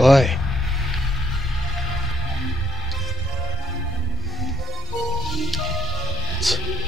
Boy.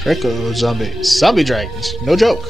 Draco zombie. Zombie dragons. No joke.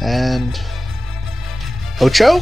And Ocho?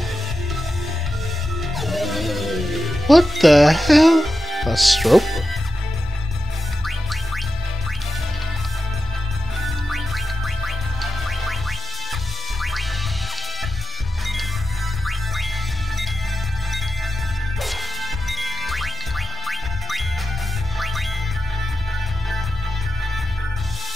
What the hell? A stroke?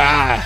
Ah!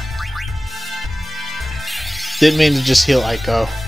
Didn't mean to just heal Eiko.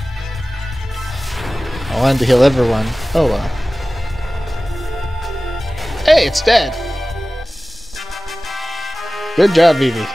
I wanted to heal everyone. Oh well. Hey, it's dead! Good job, Vivi.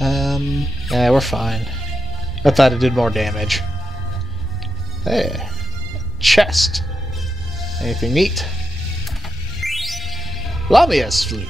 Um, yeah, we're fine. I thought it did more damage. Hey, chest. Anything neat? Lamia's flute.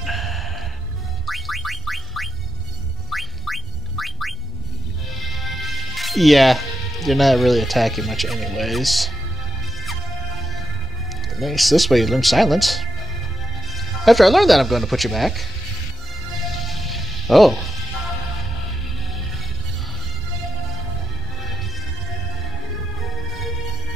Yeah, you're not really attacking much anyways. Nice, this way you learn silence. After I learn that, I'm going to put you back. Oh.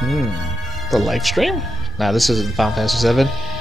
Hmm. The live stream? Nah, this isn't Final Fantasy VII.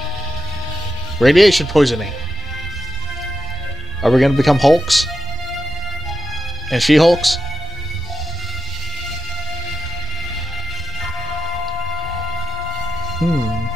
Radiation poisoning. Are we gonna become Hulks? And she Hulks? Hmm.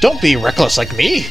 Don't be reckless like me!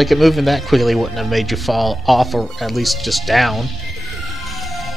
Like it moving that quickly wouldn't have made you fall off or at least just down.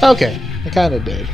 Okay, it kind of did.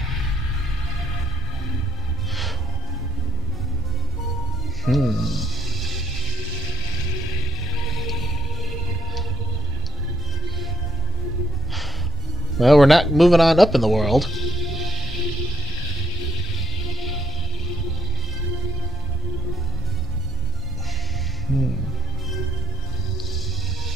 Hmm. Well, we're not moving on up in the world.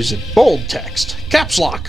He's using bold text. Caps lock.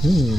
Hmm.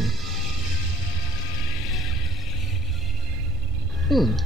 Hmm.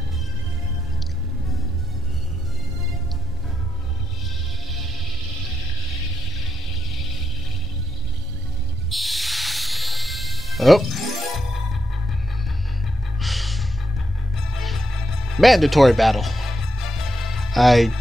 Oh. Mandatory battle. I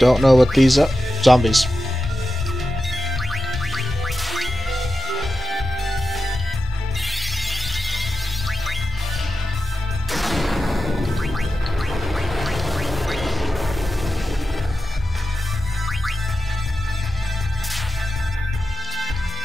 don't know what these are. Zombies.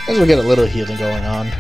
As we get a little healing going on.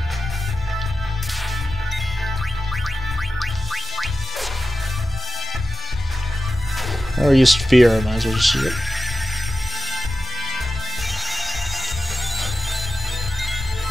Or use fear, I might as well just use it.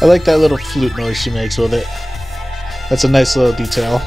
I like that little flute noise she makes with it. That's a nice little detail.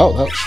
Oh, that was...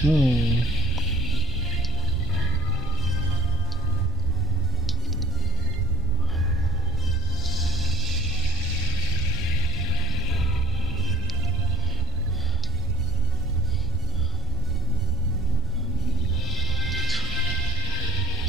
Hmm.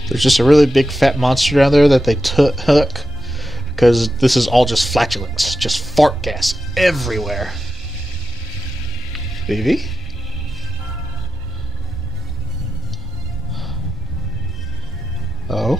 There's just a really big fat monster down there that they took because this is all just flatulence, just fart gas everywhere. Vivi? Oh.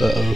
Uh-oh.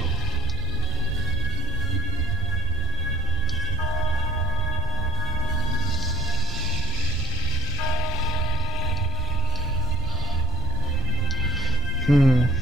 Hmm. Hmm.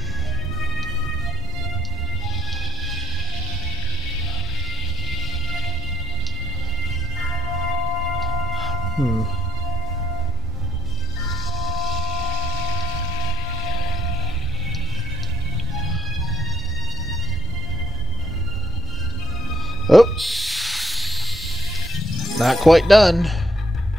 Quite done.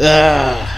Ah.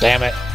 Damn it.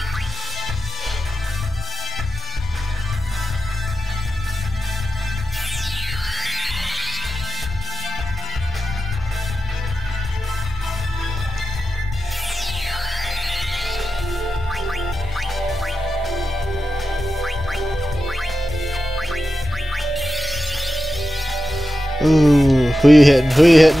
Who you hitting? Who you hitting?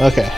Okay.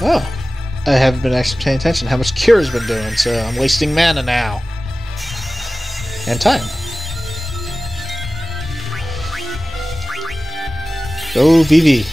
Oh. I haven't been actually paying attention how much Kira's been doing, so I'm wasting mana now. And time. Go Vivi.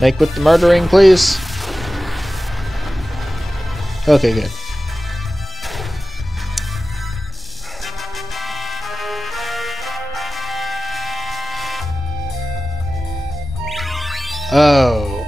Make with the murdering, please. Okay, good. Oh.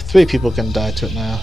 Three people can die to it now.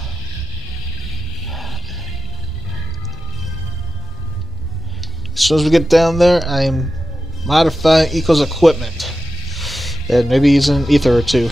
As soon as we get down there, I'm modifying equals equipment. And maybe he's an ether or two.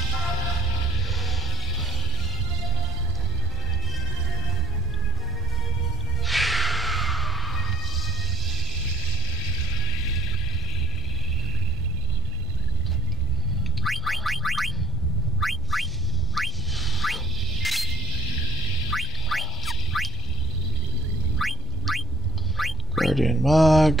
Guardian Mog.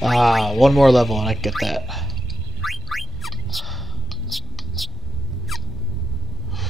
Ah, one more level and I get that.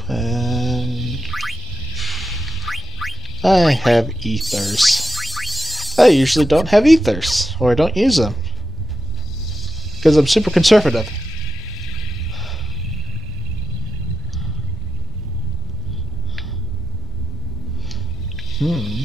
And I have ethers. I usually don't have ethers, or I don't use them. Because I'm super conservative. Hmm.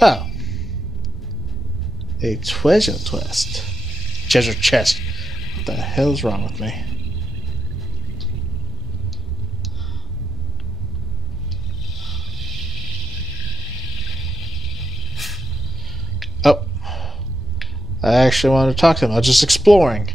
Oh. A treasure chest. Treasure chest. What the hell's wrong with me? Oh. I actually wanted to talk to him. I was just exploring.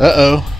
Uh-oh.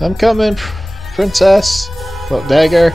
I'm coming, princess. Well, dagger.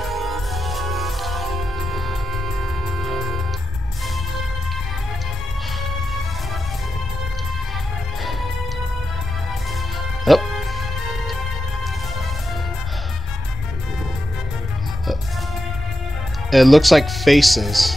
It looks like faces.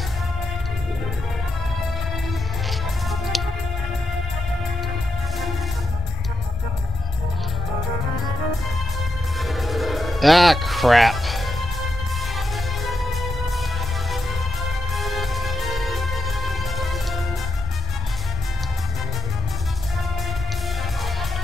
Ah, crap.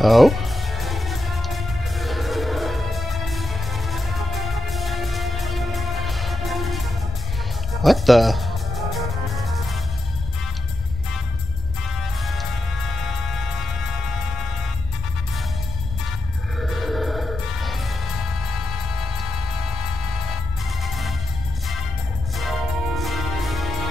Oh? What the?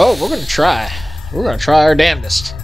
Oh, we're gonna try. We're gonna try our damnedest.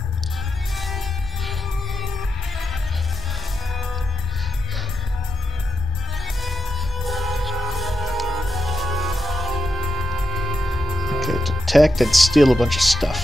Okay, detect and steal a bunch of stuff.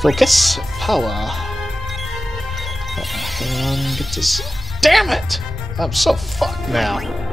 Focus. Power. Come on, get this. Damn it! I'm so fucked now.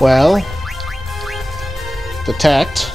Well, detect.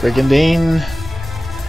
Brigandine,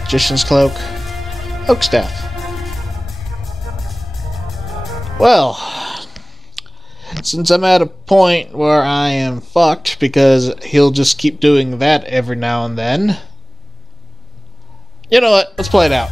Magician's Cloak, Oak Staff. Well, since I'm at a point where I am fucked because he'll just keep doing that every now and then, you know what? Let's play it out.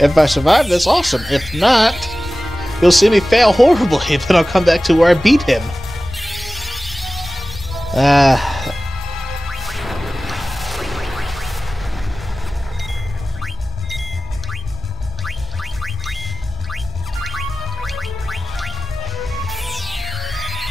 If I survive this, awesome. If not, you'll see me fail horribly, then I'll come back to where I beat him. Ah.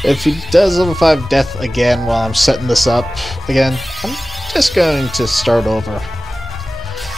if he does level 5 death again while I'm setting this up again, I'm just going to start over.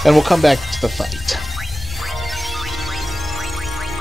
And we'll come back to the fight.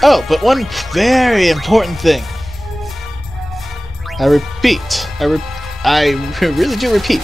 Oh, but one very important thing. I repeat, I, re I really do repeat,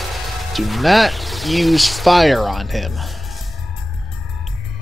do not use fire on him.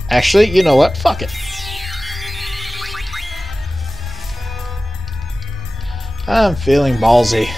Actually, you know what? Fuck it. I'm feeling ballsy.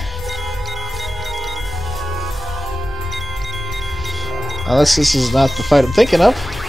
Unless this is not the fight I'm thinking of.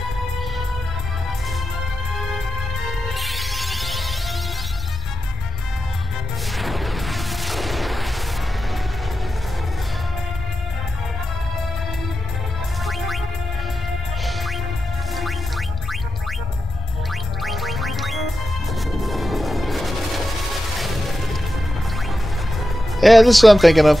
Yeah, this is what I'm thinking of.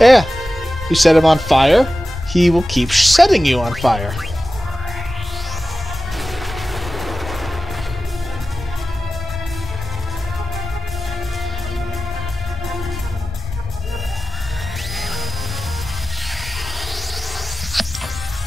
Yeah, you set him on fire, he will keep setting you on fire.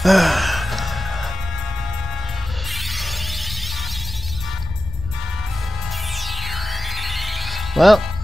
well,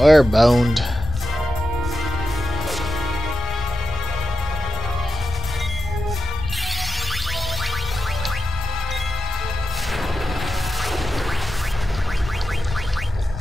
we're boned.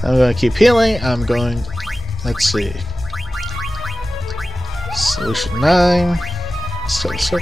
I'm going to keep healing. I'm going... Let's see. Solution 9. So, so.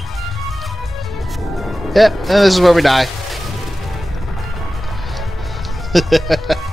Yep, and this is where we die.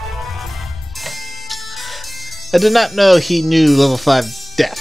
I did not know he knew level 5 death.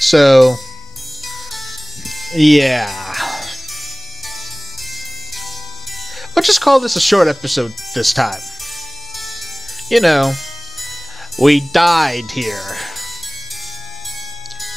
So... Yeah. We'll just call this a short episode this time you know, we died here.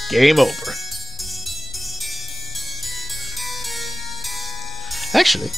Game over. Actually,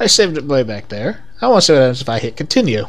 I saved it way back there. I want to see what happens if I hit continue.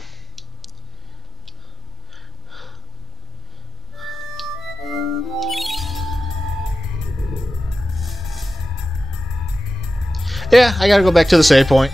Yeah, I gotta go back to the save point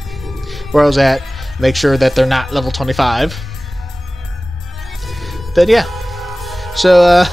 where I was at, make sure that they're not level 25. But yeah. So,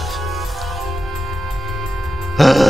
uh...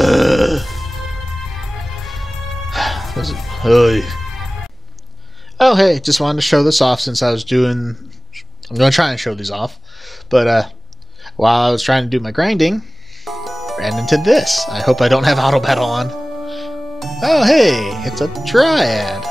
hey, just wanted to show this off since I was doing... I'm going to try and show these off. But, uh, while I was trying to do my grinding, ran into this. I hope I don't have auto battle on. Oh, hey, it's a Dryad.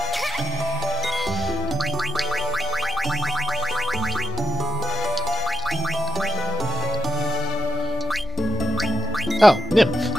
Oh, nymph.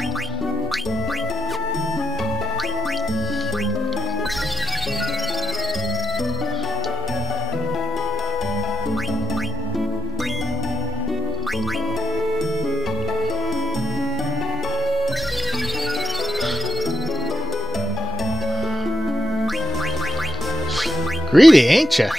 Greedy, ain't ya?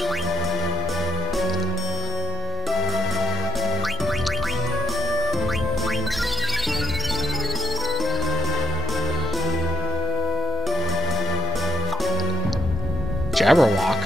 Jabberwock.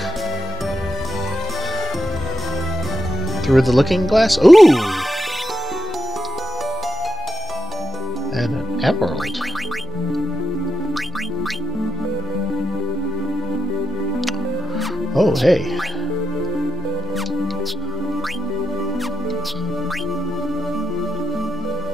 Through the looking glass? Ooh! And an emerald. Oh, hey.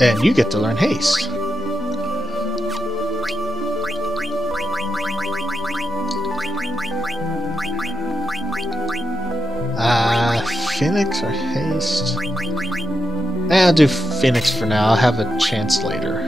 And you get to learn haste. Uh, Phoenix or Haste? Eh, I'll do Phoenix for now. I'll have a chance later.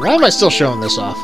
Why am I still showing this off?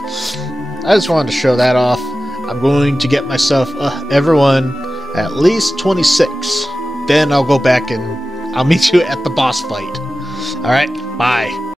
I just wanted to show that off. I'm going to get myself, uh, everyone, at least 26. Then I'll go back and I'll meet you at the boss fight. Alright, bye.